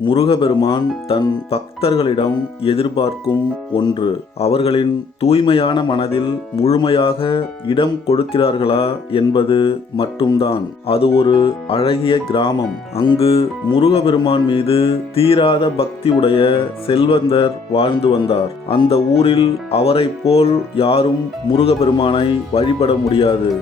முருகபெருமான் தன் பக்தர்களிடம் எதிர்பார்க்கும் ஒன்று. அவர்களின் தூய்மையான மனதில் முழுமையாக இடம் கொடுக்கிறார்களா என்பது மட்டும்தான். அது ஒரு அழகிய கிராமம். அங்கு முருகபெருமான் மீது தீராத பக்தி உடைய செல்வந்தர் வாழ்ந்து வந்தார். அந்த ஊரில் அவரைப் போல் யாரும் முருகபெருமானை வழிபட முடியாது.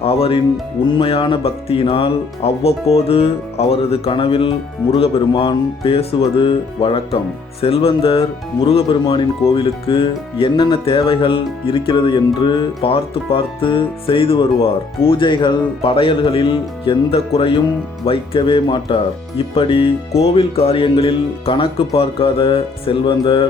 அவரின் உண்மையான பக்தியினால் அவ்வப்போது அவரது கனவில் முருகபெருமான் பேச பேசுவது வழக்கம். செல்வந்தர் முருகப்பெருமானின் கோவிலுக்கு என்னென்ன தேவைகள் இருக்கிறது என்று பார்த்து பார்த்து செய்து வருவார். பூஜைகள் படையல்களில் எந்த குறையும் வைக்கவே மாட்டார். இப்படி கோவில் காரியங்களில் கணக்கு பார்க்காத செல்வந்தர்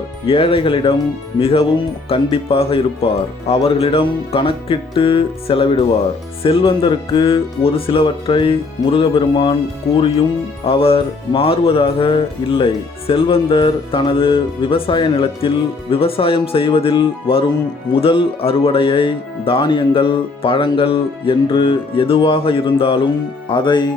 ஏழைகளிடம் மிகவும் கண்டிப்பாக இருப்பார். அவர்களிடம் கணக்கிட்டு செலவிடுவார். செல்வந்தருக்கு ஒரு சிலவற்றை முருகபெருமான் கூறியும் அவர் மாறுவதாக இல்லை இல்லை. செல்வந்தர் தனது விவசாய நிலத்தில் விவசாயம் செய்வதில் வரும் முதல் அறுவடையை தானியங்கள் பழங்கள் என்று எதுவாக இருந்தாலும் அதை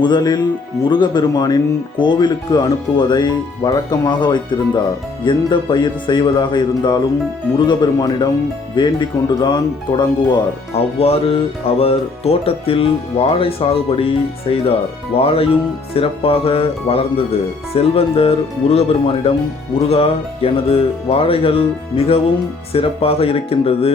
முதலில் முருகபெருமானின் கோவிலுக்கு அனுப்புவதை வழக்கமாக வைத்திருந்தார். எந்த பயிர் செய்வதாக இருந்தாலும் முருகபெருமானிடம் வேண்டிக் கொண்டுதான் தொடங்குவார். அவ்வாறு அவர் தோட்டத்தில் வாழை சாகுபடி செய்தார். வாழையும் சிறப்பாக வளர்ந்தது. செல்வந்தர் முருகபெருமானிடம் முருகா எனது வாழைகள் மிகவும் சிறப்பாக இருக்கின்றது.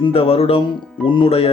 இந்த வருடம் உன்னுடைய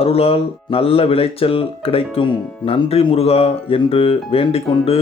அருளால் நல்ல விளைச்சல் கிடைக்கும். நன்றி முருகா என்று வேண்டிக் கொண்டு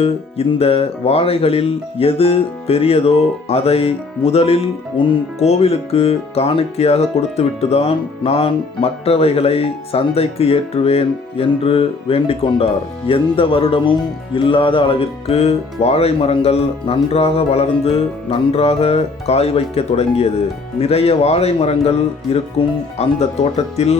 இந்த வாழைகளில் எது பெரியதோ அதை முதலில் உன் கோவிலுக்கு காணிக்கையாக கொடுத்துவிட்டுதான் நான் மற்றவைகளை சந்தைக்கு ஏற்றுவேன் என்று வேண்டிக் கொண்டார் எந்த வருடமும் இல்லாத அளவிற்கு வாழை மரங்கள் நன்றாக வளர்ந்து நன்றாக காய் வைக்க தொடங்கியது. நிறைய வாழை மரங்கள் இருக்கும் அந்த தோட்டத்தில்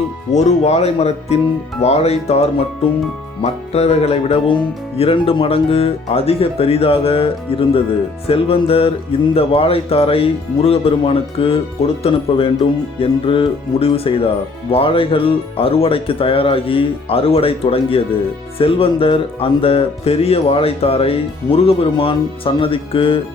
ஒரு வாழை மரத்தின் வாழை தார் மட்டும் மற்றவைகளை விடவும் இரண்டு மடங்கு அதிக பெரிதாக இருந்தது. செல்வந்தர் இந்த வாழைத்தாரை முருகப்பெருமானுக்கு கொடுத்தனுப்ப வேண்டும் என்று முடிவு செய்தார். வாழைகள் அறுவடைக்கு தயாராகி அறுவடை தொடங்கியது. செல்வந்தர் அந்த பெரிய வாழைத்தாரை முருகபெருமான் சன்னதிக்கு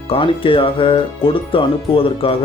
காணிக்கையாக கொடுத்து அனுப்புவதற்காக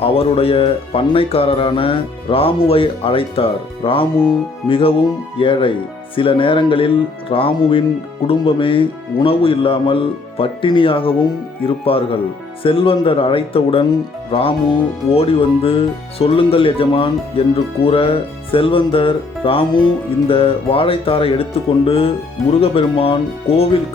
அவருடைய பண்ணைக்காரரான ராமுவை அழைத்தார். ராமு மிகவும் ஏழை. சில நேரங்களில் ராமுவின் குடும்பமே உணவு இல்லாமல் பட்டினியாகவும் இருப்பார்கள். செல்வந்தர் அழைத்தவுடன் ராமு ஓடி வந்து சொல்லுங்கள் எஜமான் என்று கூற செல்வந்தர் ராமு இந்த வாழைத்தாரை எடுத்துக்கொண்டு முருகபெருமான் கோவில்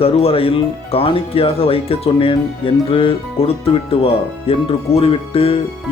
கருவறையில் காணிக்கையாக வைக்க சொன்னேன் என்று கொடுத்துவிட்டு வா என்று கூறிவிட்டு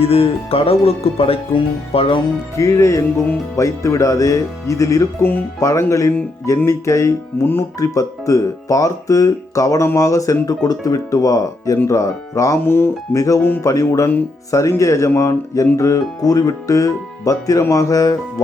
இது கடவுளுக்கு படைக்கும் பழம் கீழே எங்கும் வைத்து விடாதே. இதில் இருக்கும் பழங்களின் எண்ணிக்கை முன்னூற்றி பத்து. பார்த்து கவனமாக சென்று கொடுத்துவிட்டு வா என்றார். ராமு மிகவும் பணிவுடன் சரிங்க எஜமான் என்று கூறிவிட்டு பத்திரமாக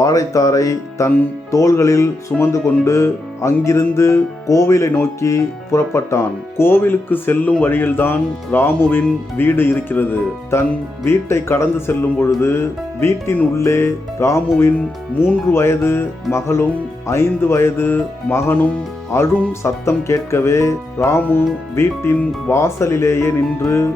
வாழைத்தாரை தன் தோள்களில் சுமந்து கொண்டு அங்கிருந்து கோவிலை நோக்கி புறப்பட்டான். கோவிலுக்கு செல்லும் வழியில்தான் ராமுவின் வீடு இருக்கிறது. தன் வீட்டை கடந்து செல்லும் பொழுது வீட்டின் உள்ளே ராமுவின் மூன்று வயது மகளும் ஐந்து வயது மகனும் அழும் சத்தம் கேட்கவே ராமு வீட்டின் வாசலிலேயே நின்று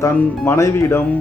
தன் மனைவியிடம்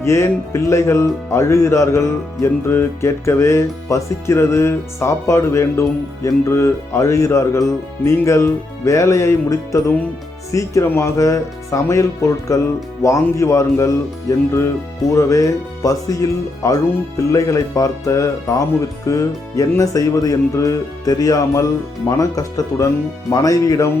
ஏன் பிள்ளைகள் அழுகிறார்கள்? என்று கேட்கவே பசிக்கிறது சாப்பாடு வேண்டும் என்று அழுகிறார்கள் நீங்கள் வேலையை முடித்ததும் சீக்கிரமாக சமையல் பொருட்கள் வாங்கி வாருங்கள் என்று கூறவே பசியில் அழும் பிள்ளைகளை பார்த்த ராமுவிற்கு என்ன செய்வது என்று தெரியாமல் மன கஷ்டத்துடன் மனைவியிடம்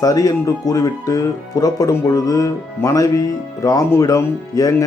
சரி என்று கூறிவிட்டு புறப்படும் பொழுது மனைவி ராமுவிடம் ஏங்க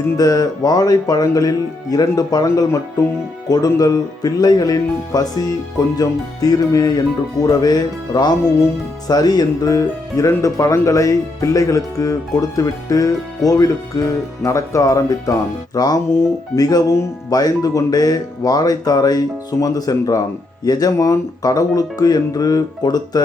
இந்த வாழைப்பழங்களில் இரண்டு பழங்கள் மட்டும் கொடுங்கள். பிள்ளைகளின் பசி கொஞ்சம் தீருமே என்று கூறவே ராமுவும் சரி என்று இரண்டு பழங்களை பிள்ளைகளுக்கு கொடுத்துவிட்டு கோவிலுக்கு நடக்க ஆரம்பித்தான். ராமு மிகவும் பயந்து கொண்டே வாழைத்தாரை சுமந்து சென்றான். எஜமான் கடவுளுக்கு என்று கொடுத்த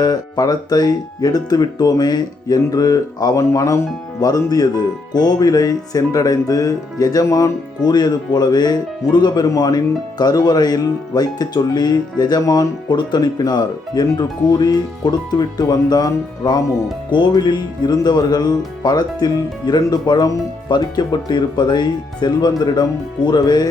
பழத்தை எடுத்து விட்டோமே என்று அவன் மனம் வருந்தியது. கோவிலை சென்றடைந்து எஜமான் கூறியது போலவே முருகபெருமானின் கருவறையில் வைக்கச் சொல்லி எஜமான் கொடுத்தனுப்பினார் என்று கூறி கொடுத்துவிட்டு வந்தான் ராமு. கோவிலில் இருந்தவர்கள் பழத்தில் இரண்டு பழம் பறிக்கப்பட்டு இருப்பதை செல்வந்தரிடம் கூறவே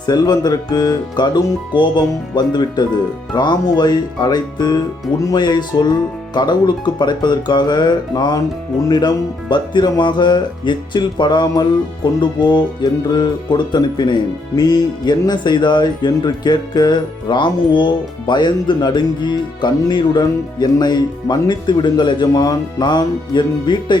செல்வந்தருக்கு கடும் கோபம் வந்துவிட்டது. ராமுவை அழைத்து உண்மையை சொல் கடவுளுக்கு படைப்பதற்காக நான் உன்னிடம் பத்திரமாக எச்சில் படாமல் கொண்டு போ என்று கொடுத்தனுப்பினேன். நீ என்ன செய்தாய் என்று கேட்க ராமுவோ பயந்து நடுங்கி கண்ணீருடன் என்னை மன்னித்து விடுங்கள் எஜமான். நான் என் வீட்டை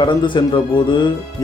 கடந்து சென்றபோது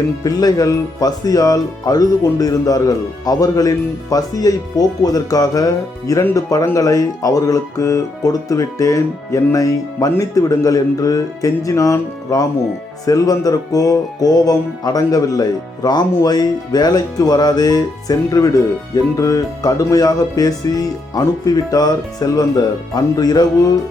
என் பிள்ளைகள் பசியால் அழுது கொண்டு இருந்தார்கள் அவர்களின் பசியை போக்குவதற்காக இரண்டு பழங்களை அவர்களுக்கு கொடுத்துவிட்டேன். என்னை மன்னித்து விடுங்கள் என்று கெஞ்சினான் ராமு. செல்வந்தருக்கோ கோபம் அடங்கவில்லை. ராமுவை வேலைக்கு வராதே சென்றுவிடு என்று கடுமையாக பேசி அனுப்பிவிட்டார் செல்வந்தர். அன்று இரவு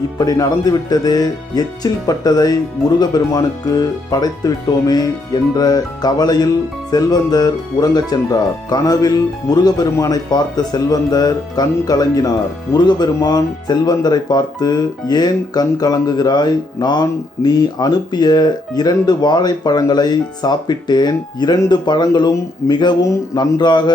இப்படி நடந்துவிட்டதே எச்சில் பட்டதை முருகபெருமானுக்கு படைத்து விட்டோமே என்ற கவலையில் செல்வந்தர் உறங்கச் சென்றார். கனவில் முருகபெருமானை பார்த்த செல்வந்தர் கண் கலங்கினார். முருகபெருமான் செல்வந்தரை பார்த்து ஏன் கண் கலங்குகிறாய்? நான் நீ அனுப்பிய இரண்டு வாழைப்பழங்களை சாப்பிட்டேன். இரண்டு பழங்களும் மிகவும் நன்றாக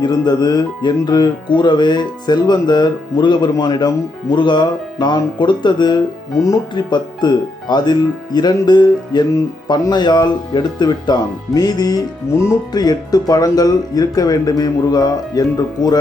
இருந்தது என்று கூறவே செல்வந்தர் முருகபெருமானிடம் முருகா நான் கொடுத்தது முன்னூற்றி பத்து. அதில் இரண்டு என் பண்ணையால் எடுத்துவிட்டான். மீதி முன் முன்னூற்றி எட்டு பழங்கள் இருக்க வேண்டுமே முருகா என்று கூற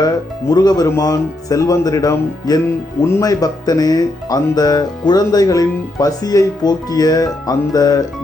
முருகபெருமான் செல்வந்தரிடம் என் உண்மை பக்தனே அந்த குழந்தைகளின் பசியை போக்கிய அந்த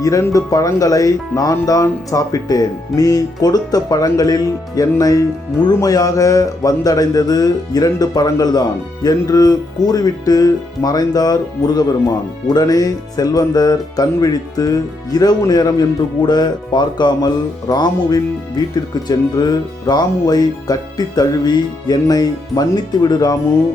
இரண்டு பழங்களை நான் தான் சாப்பிட்டேன். நீ கொடுத்த பழங்களில் என்னை முழுமையாக வந்தடைந்தது இரண்டு பழங்கள்தான் என்று கூறிவிட்டு மறைந்தார் முருகபெருமான். உடனே செல்வந்தர் கண் விழித்து இரவு நேரம் என்று கூட பார்க்காமல் ராமுவின் வீட்டிற்கு சென்று ராமுவை கட்டி தழுவி என்னை மன்னித்து விடு ராமு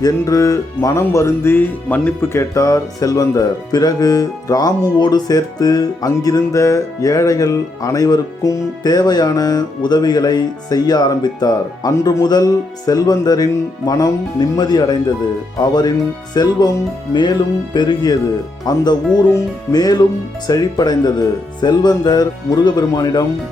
என்று மனம் வருந்தி மன்னிப்பு கேட்டார் செல்வந்தர். பிறகு ராமுவோடு சேர்த்து அங்கிருந்த ஏழைகள் அனைவருக்கும் தேவையான உதவிகளை செய்ய ஆரம்பித்தார். அன்று முதல் செல்வந்தரின் மனம் நிம்மதி அடைந்தது. அவரின் செல்வம் மேலும் பெருகியது. அந்த ஊரும் மேலும் செழிப்படைந்தது. செல்வந்தர் முருகபெருமானிடம்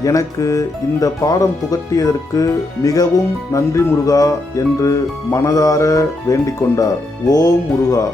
எனக்கு இந்த பாடம் புகட்டியதற்கு மிகவும் நன்றி முருகா என்று மனதார வேண்டிக் கொண்டார். ஓம் முருகா.